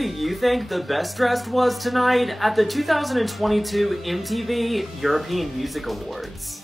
do you think the best dressed was tonight at the 2022 MTV European Music Awards?